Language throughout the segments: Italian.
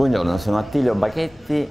Buongiorno, sono Attilio Bachetti,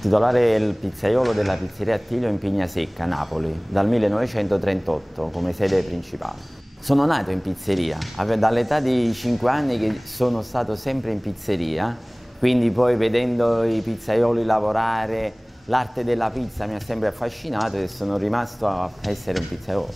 titolare del pizzaiolo della pizzeria Attilio in Pignasecca, Napoli, dal 1938 come sede principale. Sono nato in pizzeria, dall'età di 5 anni che sono stato sempre in pizzeria, quindi poi vedendo i pizzaioli lavorare, l'arte della pizza mi ha sempre affascinato e sono rimasto a essere un pizzaiolo.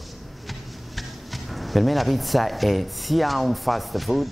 Per me la pizza è sia un fast food,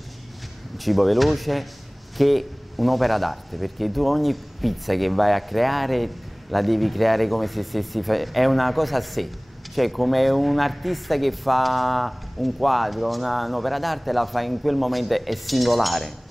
cibo veloce, che un'opera d'arte, perché tu ogni pizza che vai a creare la devi creare come se stessi è una cosa a sé, cioè come un artista che fa un quadro, un'opera d'arte la fa in quel momento, è singolare.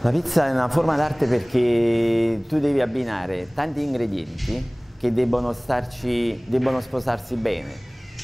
La pizza è una forma d'arte perché tu devi abbinare tanti ingredienti che debbono, starci, debbono sposarsi bene,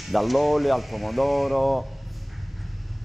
dall'olio al pomodoro,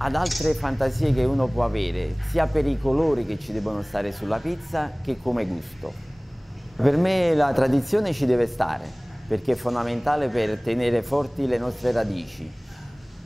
ad altre fantasie che uno può avere, sia per i colori che ci devono stare sulla pizza che come gusto. Per me la tradizione ci deve stare, perché è fondamentale per tenere forti le nostre radici,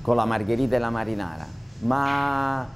con la margherita e la marinara, ma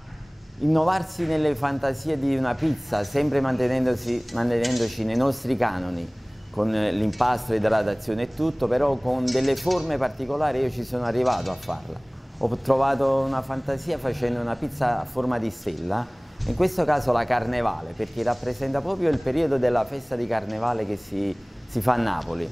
innovarsi nelle fantasie di una pizza, sempre mantenendoci nei nostri canoni, con l'impasto, l'idratazione e tutto, però con delle forme particolari io ci sono arrivato a farla ho trovato una fantasia facendo una pizza a forma di stella, in questo caso la carnevale, perché rappresenta proprio il periodo della festa di carnevale che si, si fa a Napoli,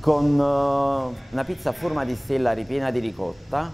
con uh, una pizza a forma di stella ripiena di ricotta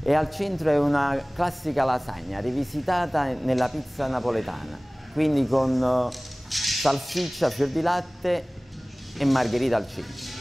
e al centro è una classica lasagna rivisitata nella pizza napoletana, quindi con uh, salsiccia, fior di latte e margherita al centro.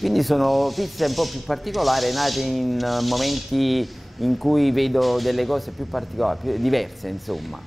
Quindi sono pizze un po' più particolari, nate in eh, momenti in cui vedo delle cose più particolari, più diverse insomma.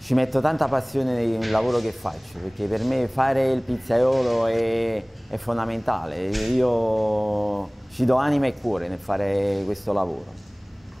Ci metto tanta passione nel lavoro che faccio, perché per me fare il pizzaiolo è, è fondamentale. Io ci do anima e cuore nel fare questo lavoro.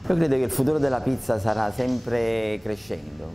Io credo che il futuro della pizza sarà sempre crescendo.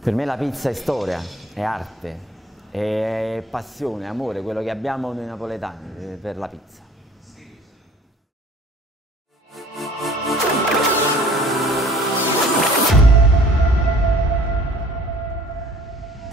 Per me la pizza è storia, è arte, è passione, amore, quello che abbiamo noi napoletani eh, per la pizza.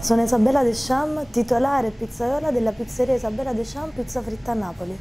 Sono Isabella Deschamps, titolare pizzaiola della pizzeria Isabella Deschamps Pizza Fritta a Napoli.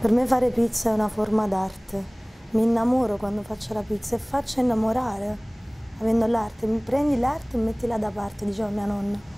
Per me fare pizza è una forma d'arte. Mi innamoro quando faccio la pizza e faccio innamorare. Avendo l'arte, prendi l'arte e mettila da parte, diceva mia nonna.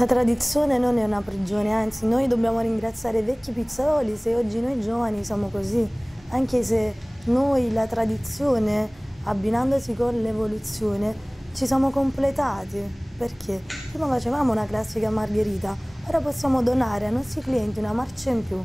La tradizione non è una prigione, anzi noi dobbiamo ringraziare i vecchi pizzaioli se oggi noi giovani siamo così, anche se noi la tradizione, abbinandosi con l'evoluzione, ci siamo completati. Perché? Prima facevamo una classica margherita, ora possiamo donare ai nostri clienti una marcia in più.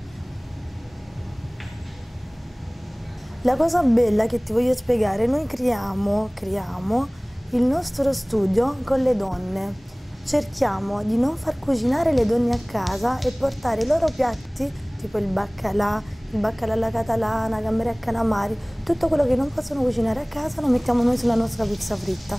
La cosa bella che ti voglio spiegare, noi creiamo, creiamo il nostro studio con le donne cerchiamo di non far cucinare le donne a casa e portare i loro piatti, tipo il baccalà, il baccalà alla catalana, gamberi a calamari, tutto quello che non possono cucinare a casa lo mettiamo noi sulla nostra pizza fritta.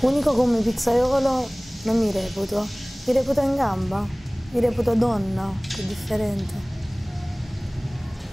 Unico come pizzaiolo non mi reputo, mi reputo in gamba, mi reputo donna, che differente.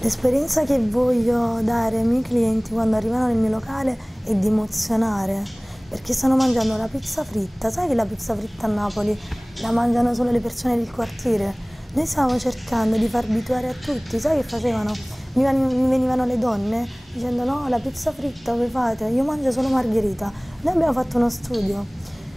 L'esperienza che voglio dare ai miei clienti quando arrivano nel mio locale è di emozionare, perché stanno mangiando la pizza fritta. Sai che la pizza fritta a Napoli la mangiano solo le persone del quartiere? Noi stiamo cercando di far abituare a tutti, sai che facevano? Mi, venivano le donne dicendo no, la pizza fritta voi fate, io mangio solo margherita. Noi abbiamo fatto uno studio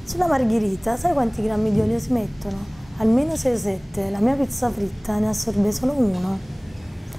sulla margherita, sai quanti grammi di olio si mettono? Almeno 6-7, la mia pizza fritta ne assorbe solo uno.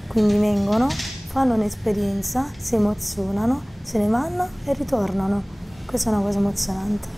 Quindi vengono, fanno un'esperienza, si emozionano, se ne vanno e ritornano. Questa è una cosa emozionante.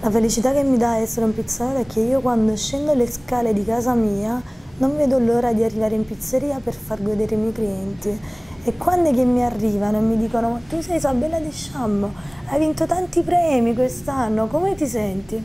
La felicità che mi dà essere un pizzaiolo è che io quando scendo le scale di casa mia non vedo l'ora di arrivare in pizzeria per far godere i miei clienti. E quando che mi arrivano e mi dicono tu sei Isabella Di Sciambo, hai vinto tanti premi quest'anno, come ti senti?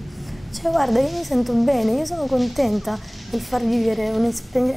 Cioè guarda, io mi sento bene, io sono contenta nel far vivere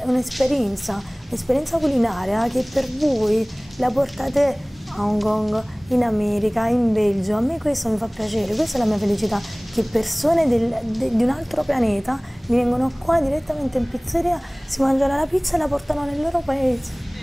un'esperienza, un'esperienza culinaria che per voi la portate a Hong Kong, in America, in Belgio. A me questo mi fa piacere, questa è la mia felicità, che persone del, de, di un altro pianeta mi vengono qua direttamente in pizzeria, si mangiano la pizza e la portano nel loro paese.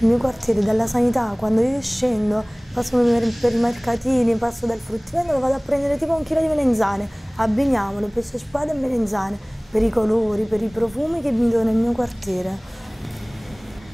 il mio quartiere dalla sanità, quando io scendo, passo per, i mercatini, passo dal fruttivendolo, vado a prendere tipo un chilo di melenzane, abbiniamolo, pesce spada e melenzane, per i colori, per i profumi che mi do nel mio quartiere.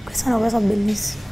Questa è una cosa bellissima.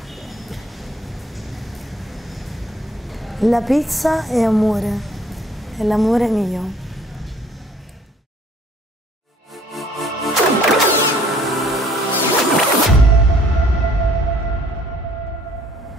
La pizza è amore, è l'amore mio.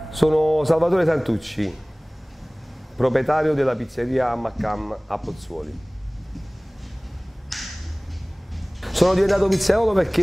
Sono Salvatore Santucci, proprietario della pizzeria Maccam a Pozzuoli. Sono diventato pizzaiolo perché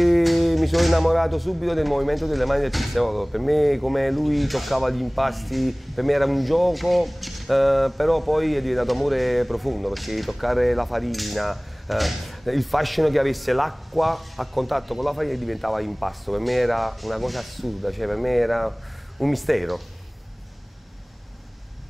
mi sono innamorato subito del movimento delle mani del pizzaiolo. Per me, come lui toccava gli impasti, per me era un gioco, eh, però poi è diventato amore profondo perché toccare la farina, eh, il fascino che avesse l'acqua a contatto con la farina diventava impasto. Per me era una cosa assurda, cioè per me era un mistero.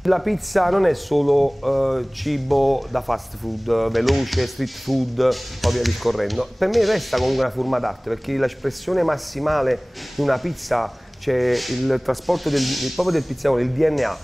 La pizza non è solo uh, cibo da fast food, veloce, street food o via discorrendo. Per me resta comunque una forma d'arte perché l'espressione massimale di una pizza c'è il trasporto del, proprio del pizzaiolo, il DNA.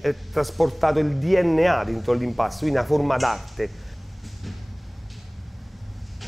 È trasportato il DNA dentro l'impasto, quindi una forma d'arte.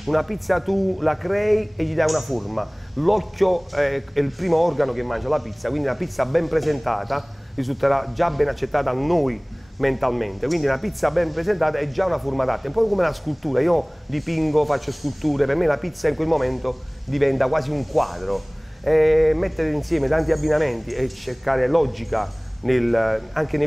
Una pizza tu la crei e gli dai una forma L'occhio è il primo organo che mangia la pizza, quindi la pizza ben presentata risulterà già ben accettata a noi mentalmente. Quindi una pizza ben presentata è già una forma d'arte, è un po' come la scultura. Io dipingo, faccio sculture, per me la pizza in quel momento diventa quasi un quadro. E mettere insieme tanti abbinamenti e cercare logica nel, anche nei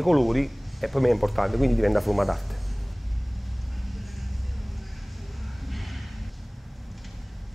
colori è per me importante, quindi diventa forma d'arte.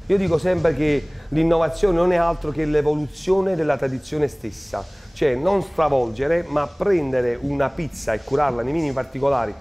Io dico sempre che l'innovazione non è altro che l'evoluzione della tradizione stessa, cioè non stravolgere ma prendere una pizza e curarla nei minimi particolari,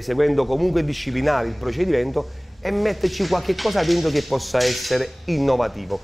seguendo comunque disciplinare il procedimento e metterci qualche cosa dentro che possa essere innovativo.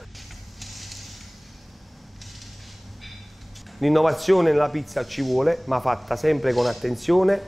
L'innovazione nella pizza ci vuole, ma fatta sempre con attenzione,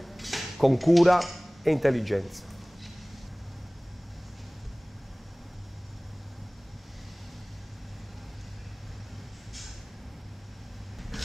con cura e intelligenza.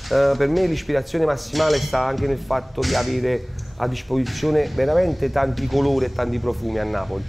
Eh, per me l'ispirazione massimale sta anche nel fatto di avere a disposizione veramente tanti colori e tanti profumi a Napoli.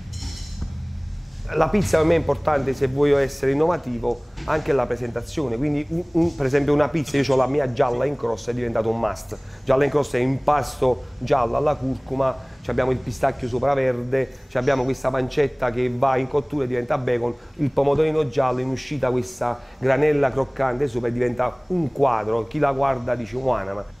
La pizza per me è importante se voglio essere innovativo anche la presentazione, quindi un, un, per esempio una pizza, io ho la mia gialla in cross, è diventato un must. Gialla in cross è impasto giallo alla curcuma, abbiamo il pistacchio sopra verde, abbiamo questa pancetta che va in cottura e diventa bacon, il pomodorino giallo in uscita questa granella croccante sopra e diventa un quadro, chi la guarda dice guana.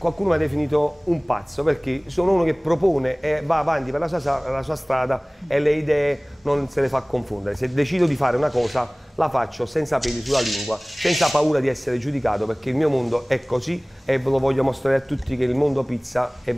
qualcuno mi ha definito un pazzo perché sono uno che propone e va avanti per la sua, la sua, strada e le idee non se le fa confondere. Se decido di fare una cosa la faccio senza peli sulla lingua, senza paura di essere giudicato perché il mio mondo è così e ve lo voglio mostrare a tutti che il mondo pizza è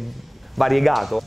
variegato.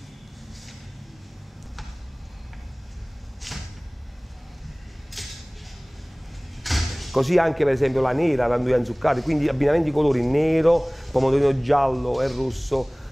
Così anche per esempio la nera, l'anduia zucchati, quindi abbinamenti di colori nero, pomodorino giallo e rosso.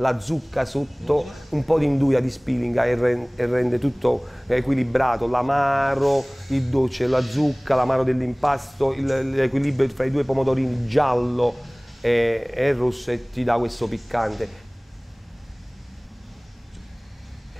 La zucca sotto, un po' di induia di spilling e rende tutto equilibrato, l'amaro, il dolce, la zucca, l'amaro dell'impasto, l'equilibrio tra i due pomodorini giallo e, e rosso e ti dà questo piccante.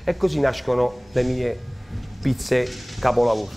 E così nascono le mie pizze capolavoro.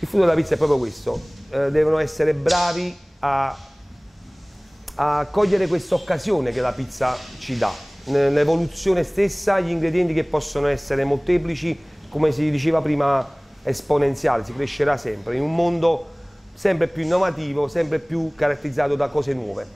Il futuro della pizza è proprio questo, eh, devono essere bravi a, a cogliere questa occasione che la pizza ci dà, nell'evoluzione stessa, gli ingredienti che possono essere molteplici, come si diceva prima, esponenziali, si crescerà sempre, in un mondo sempre più innovativo, sempre più caratterizzato da cose nuove.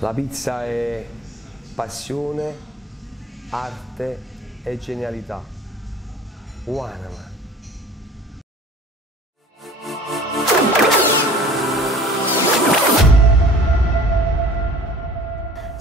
La pizza è passione, arte e genialità. Uanama.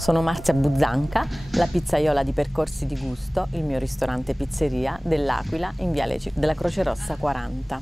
Sono Marzia Buzzanca, la pizzaiola di Percorsi di Gusto, il mio ristorante pizzeria dell'Aquila in Viale della Croce Rossa 40.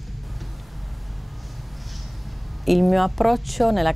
Il mio approccio nella,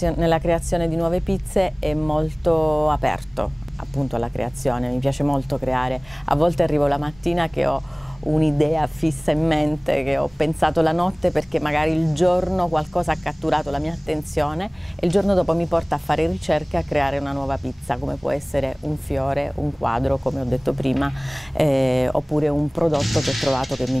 nella creazione di nuove pizze è molto aperto appunto alla creazione, mi piace molto creare. A volte arrivo la mattina che ho un'idea fissa in mente che ho pensato la notte perché magari il giorno qualcosa ha catturato la mia attenzione e il giorno dopo mi porta a fare ricerche a creare una nuova pizza come può essere un fiore, un quadro come ho detto prima eh, oppure un prodotto che ho trovato che mi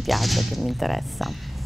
piace, che mi interessa.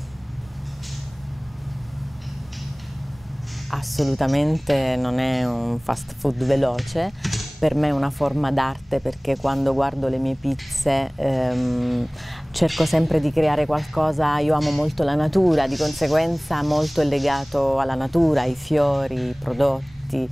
Assolutamente non è un fast food veloce, per me è una forma d'arte perché quando guardo le mie pizze ehm, cerco sempre di creare qualcosa, io amo molto la natura, di conseguenza molto è legato alla natura, ai fiori, i prodotti.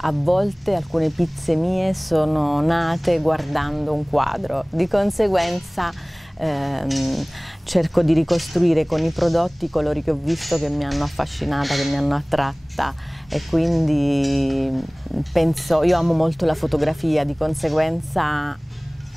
A volte alcune pizze mie sono nate guardando un quadro, di conseguenza ehm, cerco di ricostruire con i prodotti i colori che ho visto che mi hanno affascinata, che mi hanno attratta. E quindi penso, io amo molto la fotografia, di conseguenza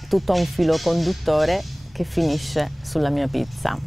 tutto un filo conduttore che finisce sulla mia pizza.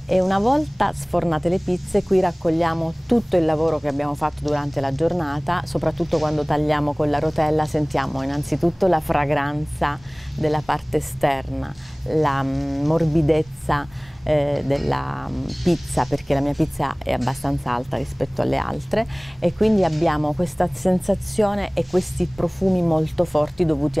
E una volta sfornate le pizze qui raccogliamo tutto il lavoro che abbiamo fatto durante la giornata, soprattutto quando tagliamo con la rotella sentiamo innanzitutto la fragranza della parte esterna, la morbidezza eh, della pizza perché la mia pizza è abbastanza alta rispetto alle altre. E quindi abbiamo questa sensazione e questi profumi molto forti dovuti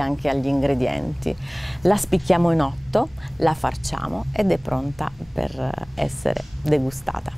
anche agli ingredienti. La spicchiamo in otto, la farciamo ed è pronta per essere degustata.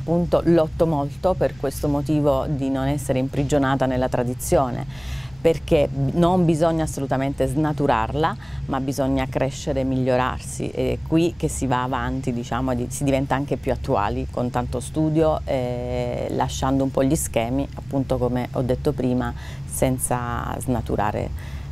Appunto lotto molto per questo motivo di non essere imprigionata nella tradizione perché non bisogna assolutamente snaturarla, ma bisogna crescere e migliorarsi. È qui che si va avanti, diciamo, si diventa anche più attuali con tanto studio, eh, lasciando un po' gli schemi, appunto come ho detto prima, senza snaturare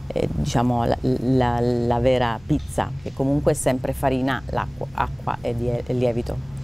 eh, diciamo, la, la, la, vera pizza, che comunque è sempre farina, l'acqua, acqua e lievito.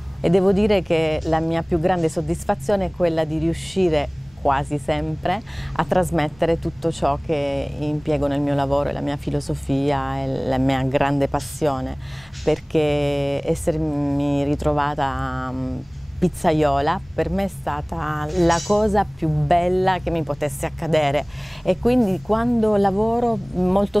E devo dire che la mia più grande soddisfazione è quella di riuscire quasi sempre a trasmettere tutto ciò che impiego nel mio lavoro, la mia filosofia e la mia grande passione, perché essermi ritrovata mm, pizzaiola per me è stata la cosa più bella che mi potesse accadere. E quindi quando lavoro molto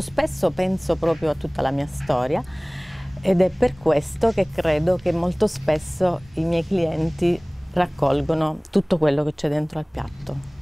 spesso penso proprio a tutta la mia storia ed è per questo che credo che molto spesso i miei clienti raccolgono tutto quello che c'è dentro al piatto.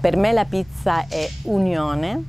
Per me la pizza è unione,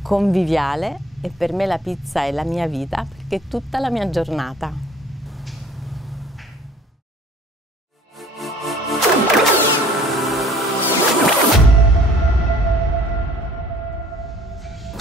conviviale e per me la pizza è la mia vita perché è tutta la mia giornata.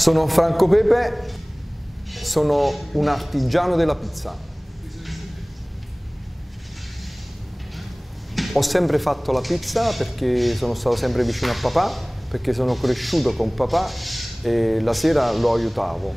Sono Franco Pepe, sono un artigiano della pizza. Ho sempre fatto la pizza perché sono stato sempre vicino a papà, perché sono cresciuto con papà e la sera lo aiutavo.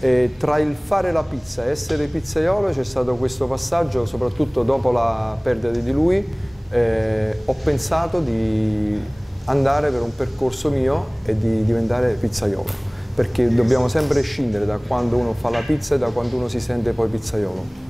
E tra il fare la pizza e essere pizzaiolo c'è stato questo passaggio, soprattutto dopo la perdita di lui, eh, ho pensato di andare per un percorso mio e di diventare pizzaiolo perché dobbiamo sempre scindere da quando uno fa la pizza e da quando uno si sente poi pizzaiolo.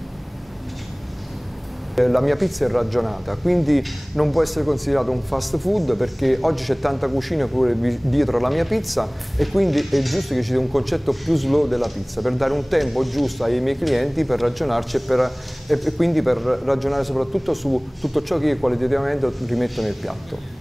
La mia pizza è ragionata, quindi non può essere considerato un fast food perché oggi c'è tanta cucina pure dietro la mia pizza e quindi è giusto che ci sia un concetto più slow della pizza per dare un tempo giusto ai miei clienti per ragionarci e, per, e quindi per ragionare soprattutto su tutto ciò che io qualitativamente rimetto nel piatto.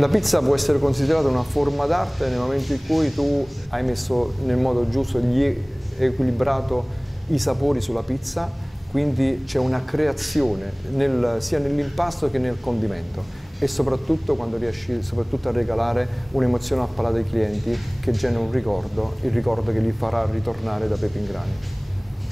La pizza può essere considerata una forma d'arte nel momento in cui tu hai messo nel modo giusto, gli equilibrato i sapori sulla pizza, quindi c'è una creazione nel, sia nell'impasto che nel condimento e soprattutto quando riesci soprattutto a regalare un'emozione al palato dei clienti che genera un ricordo, il ricordo che li farà ritornare da Pepe Ingrani.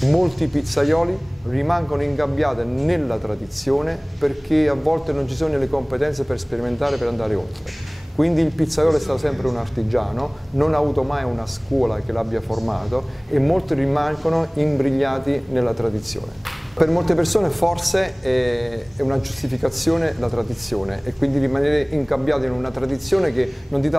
Molti pizzaioli rimangono ingabbiati nella tradizione perché a volte non ci sono le competenze per sperimentare, per andare oltre. Quindi il pizzaiolo è stato sempre un artigiano, non ha avuto mai una scuola che l'abbia formato e molti rimangono imbrigliati nella tradizione. Per molte persone forse è, una giustificazione la tradizione e quindi rimanere incabbiato in una tradizione che non ti dà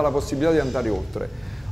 la possibilità di andare oltre,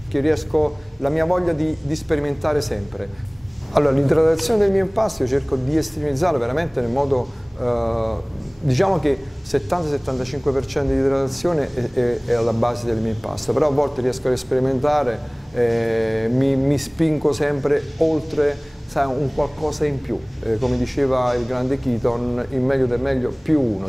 che riesco, la mia voglia di, di sperimentare sempre. Allora, l'idratazione del mio impasto io cerco di estremizzarlo veramente nel modo, eh, diciamo che 70-75% di idratazione è, è, è, alla base del mio impasto, però a volte riesco a sperimentare, eh, mi, mi, spingo sempre oltre sai, un qualcosa in più, eh, come diceva il grande Keaton, il meglio del meglio più uno,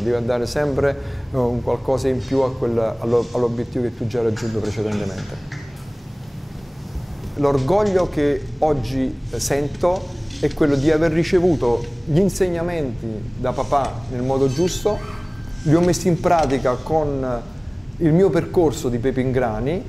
deve andare sempre eh, un qualcosa in più all'obiettivo che tu già hai raggiunto precedentemente l'orgoglio che oggi sento è quello di aver ricevuto gli insegnamenti da papà nel modo giusto, li ho messi in pratica con il mio percorso di Pepingrani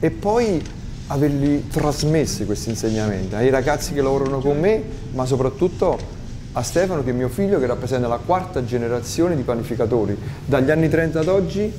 e poi averli trasmessi questi insegnamenti ai ragazzi che lavorano con me, ma soprattutto a Stefano che è mio figlio che rappresenta la quarta generazione di panificatori. Dagli anni 30 ad oggi,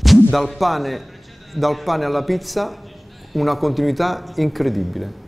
dal pane, dal pane alla pizza, una continuità incredibile.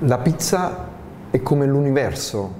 La pizza è come l'universo,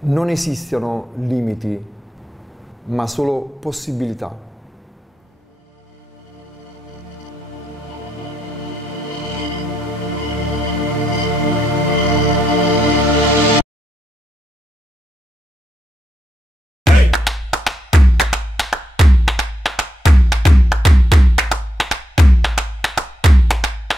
non esistono limiti, ma solo possibilità.